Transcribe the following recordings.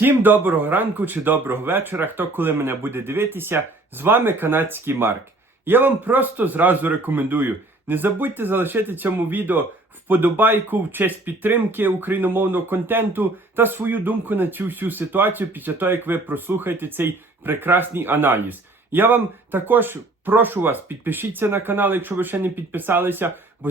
Всім доброго ранку чи доброго вечора, хто коли мене буде дивитися. З вами канадський Марк. Я вам просто зразу рекомендую. Не забудьте залишити цьому відео вподобайку в честь підтримки україномовного контенту та свою думку на цю всю ситуацію після того, як ви прослухаєте цей прекрасний аналіз. Я вам також прошу вас, підпишіться на канал, якщо ви ще не підписалися, бо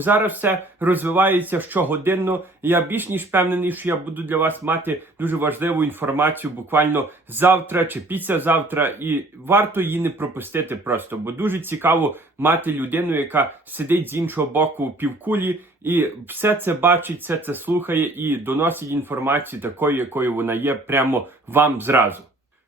зараз все розвивається щогодинно. Я більш ніж впевнений, що я буду для вас мати дуже важливу інформацію буквально завтра чи післязавтра, і варто її не пропустити просто, бо дуже цікаво мати людину, яка сидить з іншого боку півкулі і все це бачить, все це слухає і доносить інформацію такою, якою вона є, прямо вам зразу.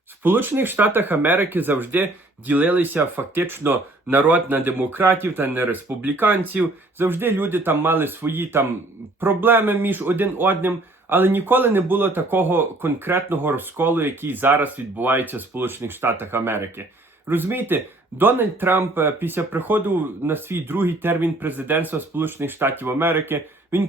В Сполучених Штатах Америки завжди ділилися фактично народ на демократів та на республіканців. Завжди люди там мали свої там проблеми між один одним, але ніколи не було такого конкретного розколу, який зараз відбувається в Сполучених Штатах Америки. Розумієте, Дональд Трамп е, після приходу на свій другий термін президентства Сполучених Штатів Америки він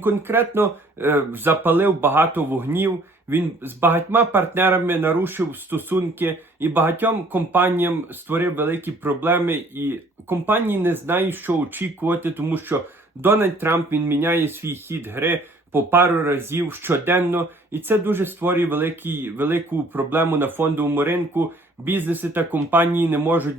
конкретно е, запалив багато вогнів. Він з багатьма партнерами нарушив стосунки і багатьом компаніям створив великі проблеми. І компанії не знають, що очікувати, тому що Дональд Трамп він міняє свій хід гри по пару разів щоденно, і це дуже створює великий, велику проблему на фондовому ринку. Бізнеси та компанії не можуть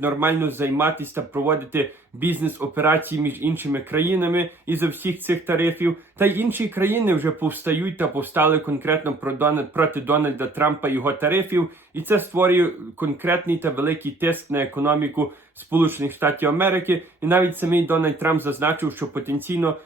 нормально займатися та проводити бізнес-операції між іншими країнами із-за всіх цих тарифів. Та й інші країни вже повстають та повстали конкретно про Дональд проти Дональда Трампа і його тарифів, і це створює конкретний та великий тиск на економіку Сполучених Штатів Америки. І навіть самий Дональд Трамп зазначив, що потенційно.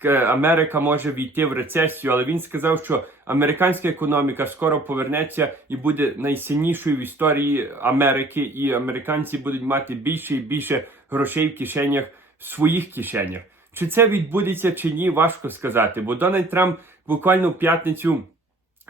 К- Америка може війти в рецесію, але він сказав, що американська економіка скоро повернеться і буде найсильнішою в історії Америки, і американці будуть мати більше і більше грошей в кишенях, в своїх кишенях. Чи це відбудеться чи ні, важко сказати. Бо Дональд Трамп буквально в п'ятницю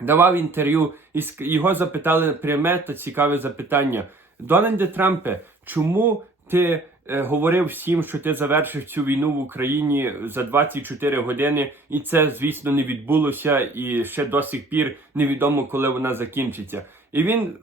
давав інтерв'ю, і його запитали пряме та цікаве запитання. Дональде Трампе, чому ти е, говорив всім, що ти завершив цю війну в Україні за 24 години, і це, звісно, не відбулося, і ще до сих пір невідомо, коли вона закінчиться. І він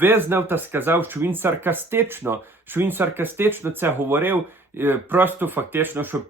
визнав та сказав, що він саркастично, що він саркастично це говорив, е, просто фактично, щоб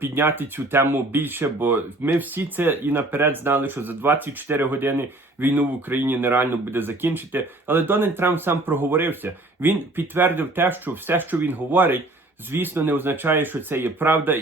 підняти цю тему більше, бо ми всі це і наперед знали, що за 24 години війну в Україні нереально буде закінчити. Але Дональд Трамп сам проговорився. Він підтвердив те, що все, що він говорить, звісно, не означає, що це є правда,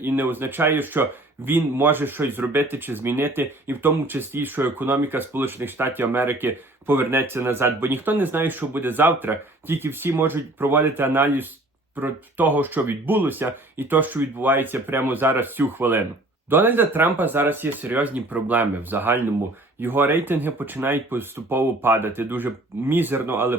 і не означає, що він може щось зробити чи змінити, і в тому числі, що економіка Сполучених Штатів Америки повернеться назад. Бо ніхто не знає, що буде завтра. Тільки всі можуть проводити аналіз про того, що відбулося, і то, що відбувається прямо зараз цю хвилину. Дональда Трампа зараз є серйозні проблеми в загальному. Його рейтинги починають поступово падати, дуже мізерно, але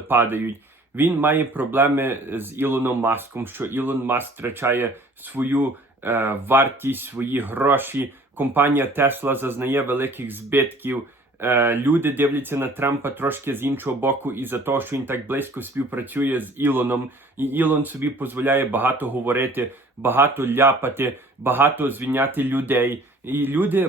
падають. Він має проблеми з Ілоном Маском, що Ілон Маск втрачає свою е, вартість, свої гроші. Компанія Тесла зазнає великих збитків. Е, люди дивляться на Трампа трошки з іншого боку, і за того, що він так близько співпрацює з Ілоном, і Ілон собі дозволяє багато говорити, багато ляпати, багато звільняти людей. І люди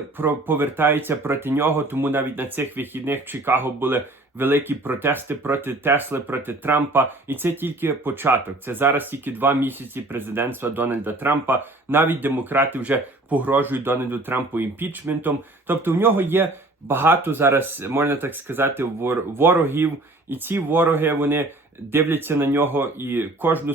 про повертаються проти нього. Тому навіть на цих вихідних в Чикаго були великі протести проти Тесли, проти Трампа. І це тільки початок. Це зараз тільки два місяці президентства Дональда Трампа. Навіть демократи вже погрожують Дональду Трампу імпічментом. Тобто в нього є багато зараз, можна так сказати, ворогів, і ці вороги вони дивляться на нього і кожну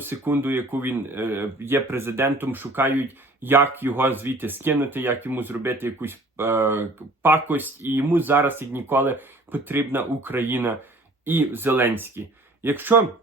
секунду, яку він е, є президентом, шукають, як його звідти скинути, як йому зробити якусь е, пакость. І йому зараз як ніколи потрібна Україна і Зеленський. Якщо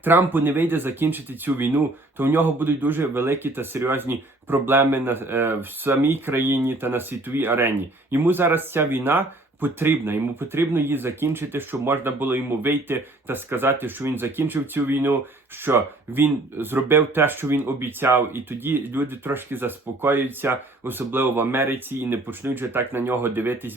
Трампу не вийде закінчити цю війну, то у нього будуть дуже великі та серйозні проблеми на е, в самій країні та на світовій арені. Йому зараз ця війна потрібна. Йому потрібно її закінчити, щоб можна було йому вийти та сказати, що він закінчив цю війну, що він зробив те, що він обіцяв, і тоді люди трошки заспокоюються, особливо в Америці, і не почнуть вже так на нього дивитись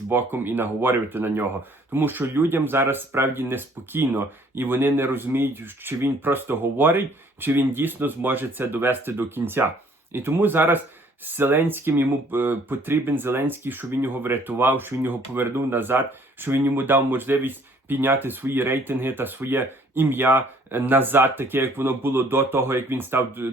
боком і наговорювати на нього. Тому що людям зараз справді неспокійно, і вони не розуміють, чи він просто говорить, чи він дійсно зможе це довести до кінця. І тому зараз Зеленським йому е, потрібен Зеленський, щоб він його врятував, що він його повернув назад, що він йому дав можливість підняти свої рейтинги та своє ім'я е, назад, таке як воно було до того, як він став д-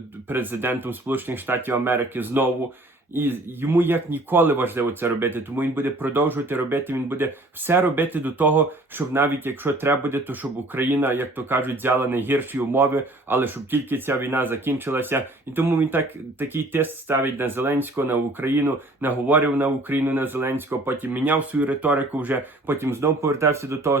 президентом Сполучених Штатів Америки знову. І йому як ніколи важливо це робити, тому він буде продовжувати робити. Він буде все робити до того, щоб навіть якщо треба буде, то щоб Україна, як то кажуть, взяла найгірші умови, але щоб тільки ця війна закінчилася. І тому він так такий тиск ставить на Зеленського, на Україну, наговорив на Україну на Зеленського, потім міняв свою риторику вже, потім знов повертався до того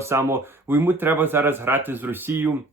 самого. Бо йому треба зараз грати з Росією.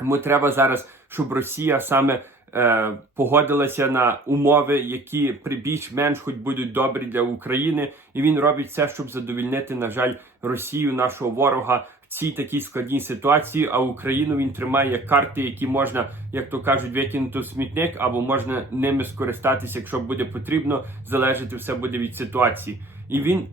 Йому треба зараз, щоб Росія саме е, погодилася на умови, які при більш-менш хоч будуть добрі для України, і він робить все, щоб задовільнити, на жаль, Росію, нашого ворога. в Цій такій складній ситуації, а Україну він тримає як карти, які можна, як то кажуть, викинути в смітник, або можна ними скористатися, якщо буде потрібно, залежати все буде від ситуації. І він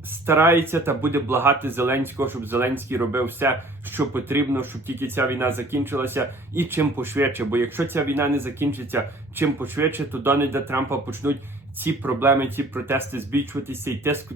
старається та буде благати Зеленського, щоб Зеленський робив все, що потрібно, щоб тільки ця війна закінчилася, і чим пошвидше. Бо якщо ця війна не закінчиться чим пошвидше, то Дональда Трампа почнуть ці проблеми, ці протести збільшуватися, і тиск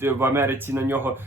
в Америці на нього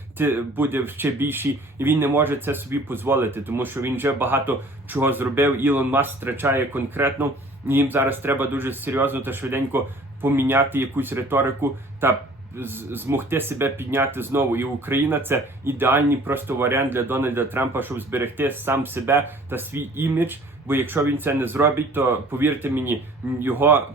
буде ще більший, і він не може це собі дозволити, тому що він вже багато чого зробив. Ілон Маск втрачає конкретно. Їм зараз треба дуже серйозно та швиденько поміняти якусь риторику та змогти себе підняти знову. І Україна це ідеальний просто варіант для Дональда Трампа, щоб зберегти сам себе та свій імідж. Бо якщо він це не зробить, то повірте мені, його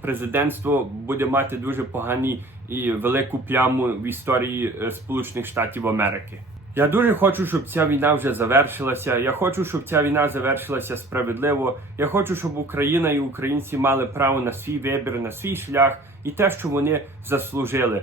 президентство буде мати дуже поганий і велику пляму в історії е, Сполучених Штатів Америки. Я дуже хочу, щоб ця війна вже завершилася. Я хочу, щоб ця війна завершилася справедливо. Я хочу, щоб Україна і українці мали право на свій вибір, на свій шлях і те, що вони заслужили.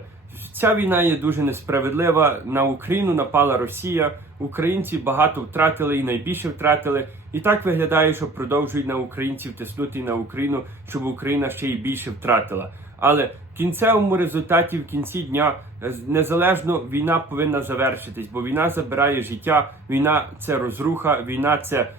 Ця війна є дуже несправедлива. На Україну напала Росія. Українці багато втратили і найбільше втратили. І так виглядає, що продовжують на українців тиснути на Україну, щоб Україна ще й більше втратила. Але в кінцевому результаті, в кінці дня, е, незалежно війна повинна завершитись, бо війна забирає життя, війна це розруха, війна це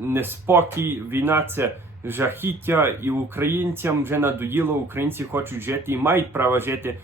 неспокій, війна це жахіття, і українцям вже надоїло. Українці хочуть жити і мають право жити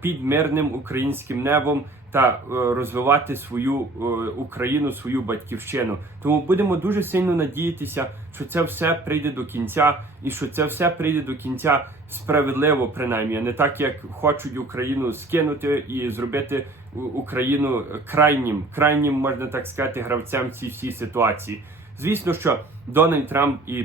під мирним українським небом та е, розвивати свою е, Україну, свою батьківщину. Тому будемо дуже сильно надіятися, що це все прийде до кінця, і що це все прийде до кінця справедливо, принаймні, а не так, як хочуть Україну скинути і зробити Україну крайнім, крайнім можна так сказати, гравцем цій всій ситуації. Звісно, що Дональд Трамп і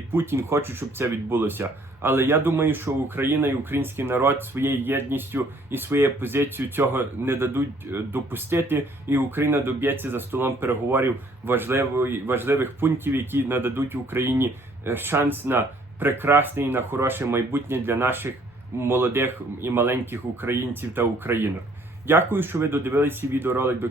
Путін хочуть, щоб це відбулося. Але я думаю, що Україна і український народ своєю єдністю і своєю позицією цього не дадуть е, допустити, і Україна доб'ється за столом переговорів важливої важливих пунктів, які нададуть Україні е, шанс на прекрасне і на хороше майбутнє для наших молодих і маленьких українців та українок. Дякую, що ви додивилися відеоролик до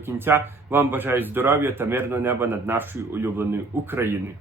кінця. Вам бажаю здоров'я та мирного неба над нашою улюбленою Україною.